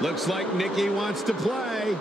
Looks like Nikki wants to play.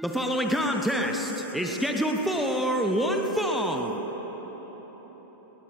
The following contest is scheduled for one fall.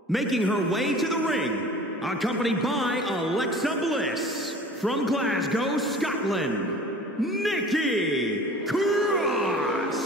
Making her way to the ring, accompanied by Alexa Bliss from Glasgow, Scotland, Nikki Cross.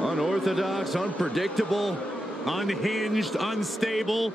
Unorthodox, unpredictable, unhinged, unstable.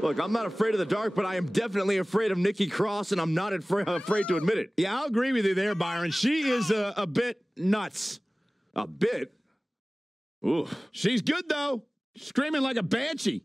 Look, I'm not afraid of the dark, but I am definitely afraid of Nikki Cross, and I'm not afraid, afraid to admit it. Yeah, I'll agree with you there, Byron. She is a, a bit nuts. A bit? Ooh. She's good, though. Screaming like a banshee.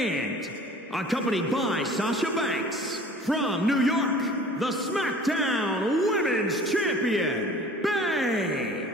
And accompanied by Sasha Banks from New York, the SmackDown Women's Champion, Bay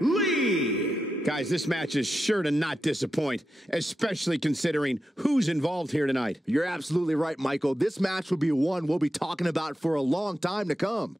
Lee. Guys, this match is sure to not disappoint, especially considering who's involved here tonight. You're absolutely right, Michael. This match will be one we'll be talking about for a long time to come.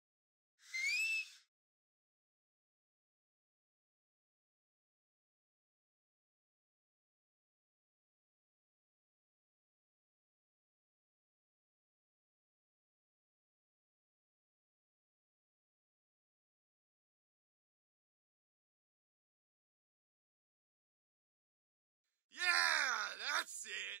That's it.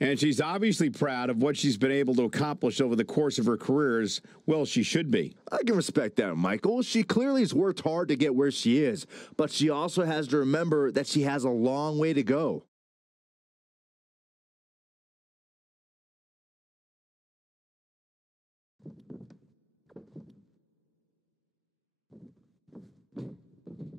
And she's obviously proud of what she's been able to accomplish over the course of her career as well she should be. I can respect that, Michael. She clearly has worked hard to get where she is, but she also has to remember that she has a long way to go.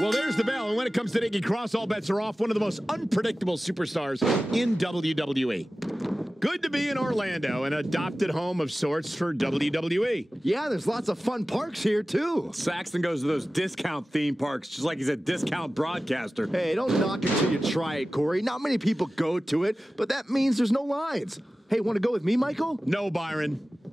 Well, there's the bell. And when it comes to Nikki Cross, all bets are off. One of the most unpredictable superstars in WWE. Good to be in Orlando, an adopted home of sorts for WWE. Yeah, there's lots of fun parks here, too. Saxton goes to those discount theme parks just like he's a discount broadcaster. Hey, don't knock it till you try it, Corey. Not many people go to it, but that means there's no lines. Hey, want to go with me, Michael? No, Byron.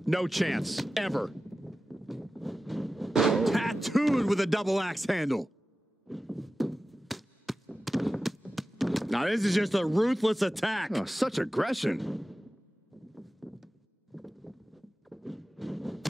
No chance. Ever. Tattooed with a double axe handle. Now, this is just a ruthless attack. Oh, such aggression.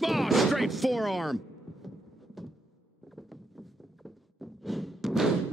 Oh, straight forearm.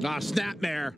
Ah, snapmare.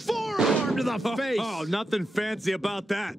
Forearm to the face. Oh, nothing fancy about that.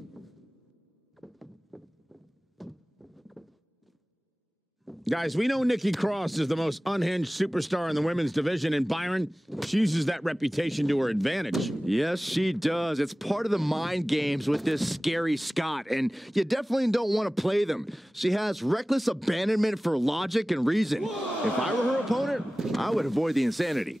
Guys, we know Nikki Cross is the most unhinged superstar in the women's division, and Byron, she uses that reputation to her advantage. Yes, she does. It's part of the mind games with this scary Scot, and you definitely don't want to play them. She has reckless abandonment for logic and reason. If I were her opponent, I would avoid the insanity.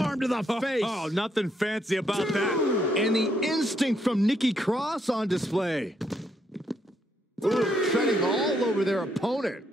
Forearm to the oh, oh, face. Oh, nothing fancy about that. And the instinct from Nikki Cross on display. Ooh, treading all over their opponent.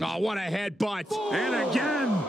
Oh, what a headbutt. And again.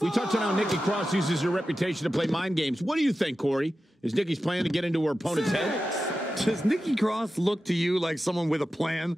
We touched on how Nikki Cross uses her reputation to play mind games. What do you think, Corey? Is Nikki's plan to get into her opponent's head? Does Nikki Cross look to you like someone with a plan?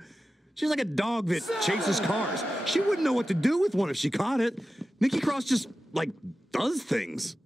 She's like a dog that chases cars. She wouldn't know what to do with one if she caught it. Nikki Cross just, like, does things.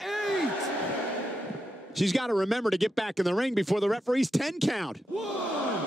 Eight. She's got to remember to get back in the ring before the referee's 10 count. One.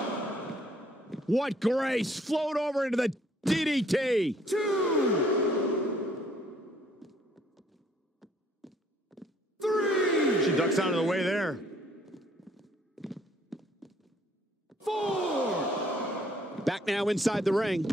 What grace! Float over into the DDT. She ducks out of the way there. Four. Back now inside the ring.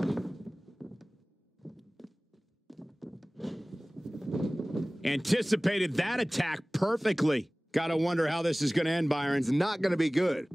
Anticipated that attack perfectly. Gotta wonder how this is gonna end, Byron. It's not going to be good.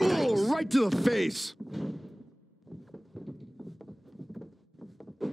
Oh, right to the face.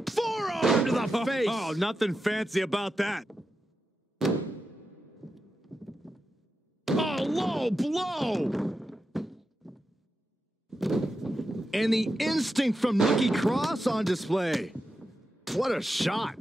Forearm to the face. Oh, nothing fancy about that. Blow. And the instinct from Nikki Cross on display. What a shot.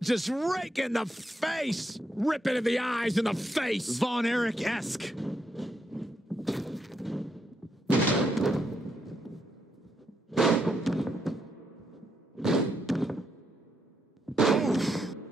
Just rake in the face. Rip it in the eyes and the face. Von Erich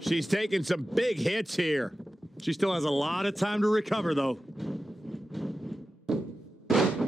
She's taking some big hits here. She still has a lot of time to recover, though.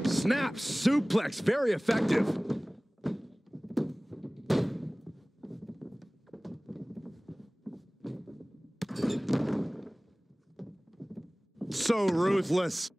Snap suplex, very effective. So ruthless.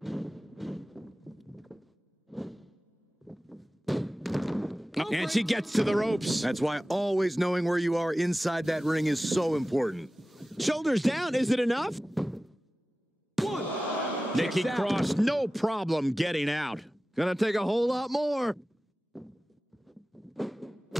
And she gets to the ropes. That's why always knowing where you are inside that ring is so important. Shoulders down. Is it enough? One. Nikki Cross, no problem getting out. Gonna take a whole lot more.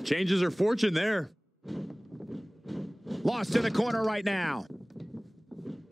Changes her fortune there. Lost in the corner right now.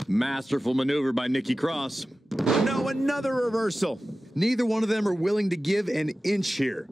Masterful maneuver by Nikki Cross. No, another reversal. Neither one of them are willing to give an inch here.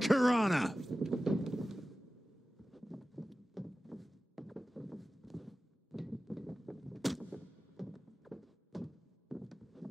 Hurricanrana.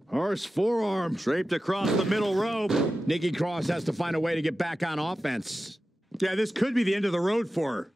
Horse forearm. Draped across the middle rope. Nikki Cross has to find a way to get back on offense. Yeah, this could be the end of the road for her.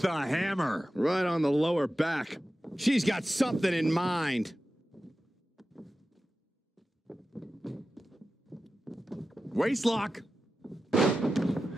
Drops the hammer. Right on the lower back. She's got something in mind. Waistlock.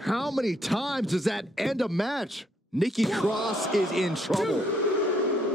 How many times does that end a match? Nikki Cross is in trouble.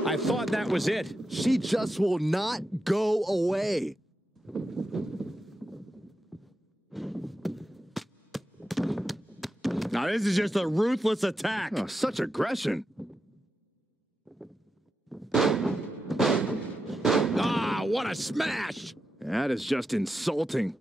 I thought that was it. She just will not go away. This is just a ruthless attack. Oh, such aggression. Ah, what a smash! That is just insulting.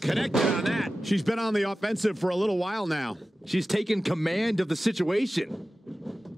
Connected on that. She's been on the offensive for a little while now. She's taken command of the situation.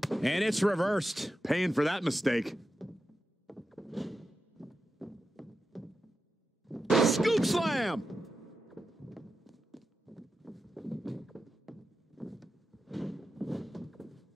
And it's reversed. Paying for that mistake.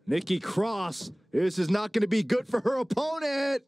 Nikki Cross, this is not going to be good for her opponent.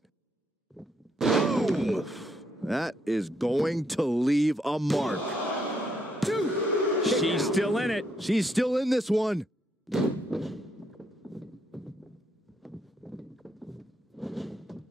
Boom! That is going to leave a mark. She's still in it. She's still in this one.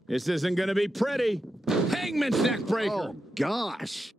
This isn't going to be pretty. Hangman's neck breaker. Oh, gosh.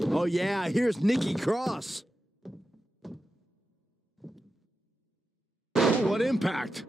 Oh, yeah, here's Nikki Cross. What impact.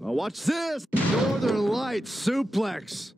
Now watch this. Northern Lights suplex.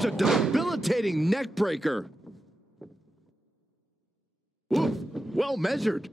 Just a debilitating neck breaker. Oof, Well measured.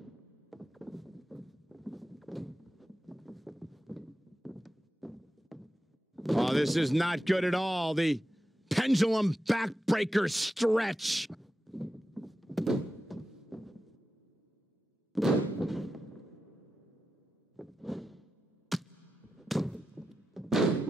Oh, this is not good at all. The pendulum backbreaker stretch.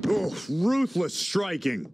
Oh, ruthless striking.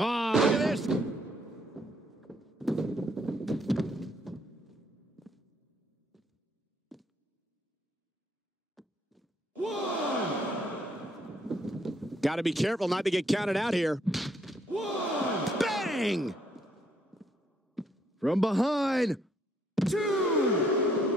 Oh, look at this. Got to be careful not to get counted out here. One. Bang! From behind. Two.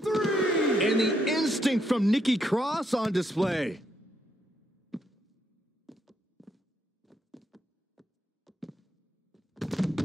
Three. And the instinct from Nikki Cross on display.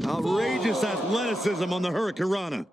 Outrageous athleticism on the Hurricanrana.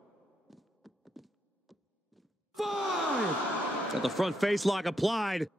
Five. Got the front face lock applied.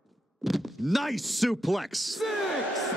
Nice suplex. Six.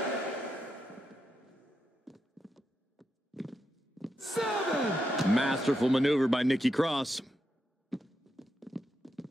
Seven. Masterful maneuver by Nikki Cross.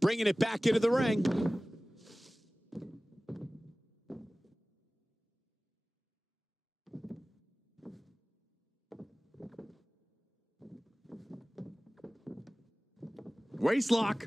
Bringing it back into the ring. Waist lock.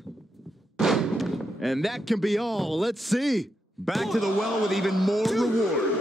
And that can be all. Let's see. Back to the well with even more reward.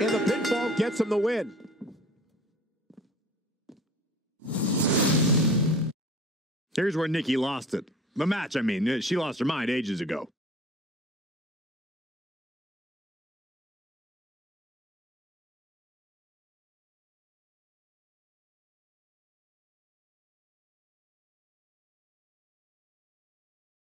And the pinfall gets him the win. Here's where Nikki lost it. The match, I mean. She lost her mind ages ago.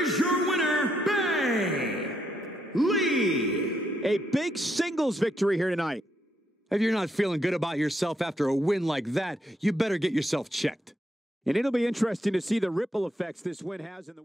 Is your winner, Bay Lee. A big singles victory here tonight. If you're not feeling good about yourself after a win like that, you better get yourself checked. And it'll be interesting to see the ripple effects this win has in the.